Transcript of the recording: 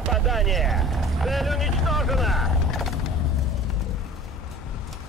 Попадание. Цель уничтожена.